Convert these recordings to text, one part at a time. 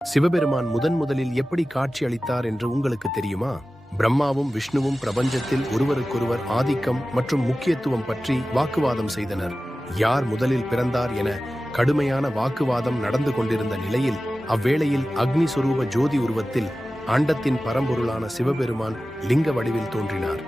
சிவபெருமான் முதன் முதலில் எப்படி காட்சி அளித்தார் என்று உங்களுக்கு தெரியுமா? பிரம்மாவும் விஷ்ணுவும் பிரபஞ்சத்தில் ஒருவருக்கொருவர் ஆதிக்கம் மற்றும் முக்கியத்துவம் பற்றி வாக்குவாதம் செய்தனர். யார் முதலில் பிறந்தார் என கடுமையான வாக்குவாதம் நடந்து கொண்டிருந்த நிலையில் அவ்வேளையில் அக்னி சொரூப ஜோதி உருவத்தில் அண்டத்தின் பரம்பொருளான சிவபெருமான் லிங்க வடிவில் தோன்றினார்.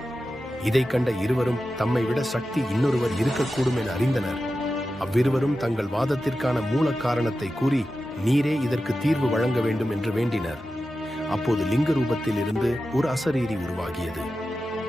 இதை கண்ட இருவரும் தம்மை விட சக்தி இன்னொருவர் இருக்கக்கூடும் என அறிந்தனர். அவ்விருவரும் தங்கள் வாதத்திற்கான மூல காரணத்தை கூறி நீரே இதற்கு தீர்வு வழங்க வேண்டும் என்று வேண்டினர். அப்போது லிங்க ரூபத்தில் இருந்து ஒரு அசரீரி உருவாகியது.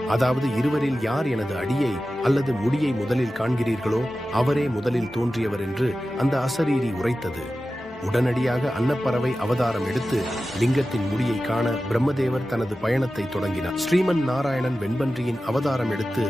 அதாவது இருவரில் யார் எனது அடியை அல்லது முடியை முதலில் காண்கிறீர்களோ அவரே முதலில் தோன்றியவர் என்று அந்த அசரீரி உரைத்தது. உடனடியாக அன்னப்பறவை அவதாரம் எடுத்து லிங்கத்தின் முடியை காண பிரம்மதேவர் தனது பயணத்தை தொடங்கினார். ஸ்ரீமன் நாராயணன் வெண்பன்றியின் அவதாரம் எடுத்து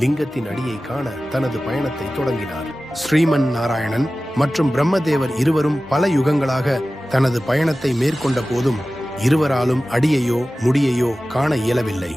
லிங்கத்தின் அடியை காண தனது பயணத்தை தொடங்கினார். ஸ்ரீமன் நாராயணன் மற்றும் பிரம்மதேவர் இருவரும் பல யுகங்களாக தனது பயணத்தை மேற்கொண்ட போதும் இருவராலும் அடியையோ முடியையோ காண இயலவில்லை.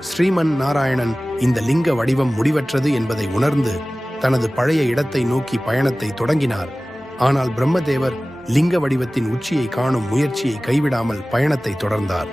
ஸ்ரீமன் நாராயணன் இந்த லிங்க வடிவம் முடிவற்றது என்பதை உணர்ந்து தனது பழைய இடத்தை நோக்கி பயணத்தை தொடங்கினார். ஆனால் பிரம்மதேவர் லிங்க வடிவத்தின் உச்சியை காணும் முயற்சியை கைவிடாமல் பயணத்தை தொடர்ந்தார்.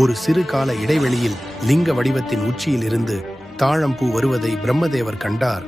ஒரு சிறு கால இடைவெளியில் லிங்க வடிவத்தின் உச்சியில் இருந்து தாழம்பூ வருவதை பிரம்மதேவர் கண்டார்.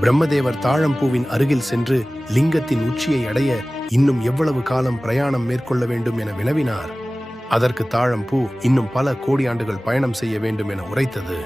பிரம்மதேவர் தாழம்பூவின் அருகில் சென்று லிங்கத்தின் உச்சியை அடைய இன்னும் எவ்வளவு காலம் பிரயாணம் மேற்கொள்ள வேண்டும் என வினவினார். அதற்கு தாழம்பூ இன்னும் பல கோடி ஆண்டுகள் பயணம் செய்ய வேண்டும் என உரைத்தது.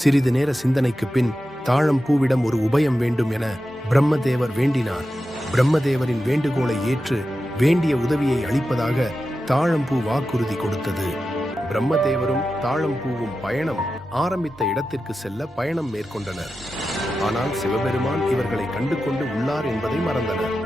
சிறிது நேர சிந்தனைக்கு பின் தாழம்பூவிடம் ஒரு உபயம் வேண்டும் என பிரம்மதேவர் வேண்டினார். பிரம்மதேவரின் வேண்டுகோளை ஏற்று வேண்டிய உதவியை அளிப்பதாக தாழம்பூ வாக்குறுதி கொடுத்தது. பிரம்மதேவரும் தாழம்பூவும் பயணம் ஆரம்பித்த இடத்திற்கு செல்ல பயணம் மேற்கொண்டனர். ஆனால் சிவபெருமான் இவர்களை கண்டு கொண்டு உள்ளார் என்பதை மறந்தனர்.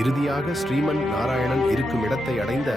இறுதியாக ஸ்ரீமன் நாராயணன் இருக்கும் இடத்தை அடைந்த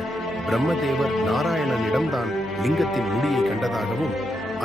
பிரம்மதேவர் நாராயணனிடம்தான் லிங்கத்தின் முடியை கண்டதாகவும்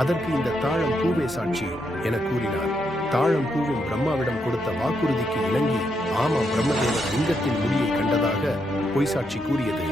அதற்கு இந்த தாழம் பூவே சாட்சி என கூறினார். தாழம் பூவும் பிரம்மாவிடம் கொடுத்த வாக்குறுதிக்கு இணங்கி ஆமாம் பிரம்மதேவர் லிங்கத்தின் முடியை கண்டதாக பொய் சாட்சி கூறியது.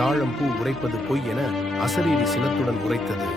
தாழம் பூ உரைப்பது பொய் என அசரீரி சினத்துடன் உரைத்தது.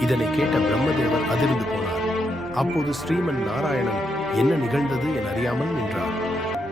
இதனை கேட்ட பிரம்மதேவர் அதிர்ந்து போனார். அப்போது ஸ்ரீமன் நாராயணன் என்ன நிகழ்ந்தது என அறியாமல் நின்றார்.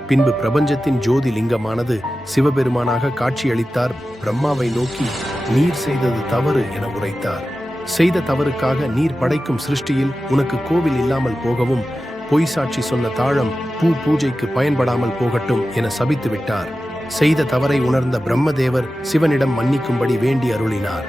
பின்பு பிரபஞ்சத்தின் ஜோதி லிங்கமானது சிவபெருமானாக காட்சியளித்தார். பிரம்மாவை நோக்கி நீர் செய்தது தவறு என உரைத்தார். செய்த தவறுக்காக நீர் படைக்கும் சிருஷ்டியில் உனக்கு கோவில் இல்லாமல் போகவும் பொய் சாட்சி சொன்ன தாழம் பூ பூஜைக்கு பயன்படாமல் போகட்டும் என சபித்து விட்டார் செய்த தவறை உணர்ந்த பிரம்மதேவர் சிவனிடம் மன்னிக்கும்படி வேண்டி அருளினார்.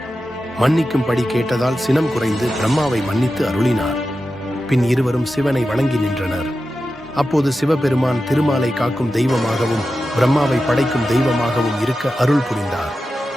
மன்னிக்கும்படி கேட்டதால் சினம் குறைந்து பிரம்மாவை மன்னித்து அருளினார். பின் இருவரும் சிவனை வணங்கி நின்றனர். அப்போது சிவபெருமான் திருமாலை காக்கும் தெய்வமாகவும் பிரம்மாவை படைக்கும் தெய்வமாகவும் இருக்க அருள் புரிந்தார்.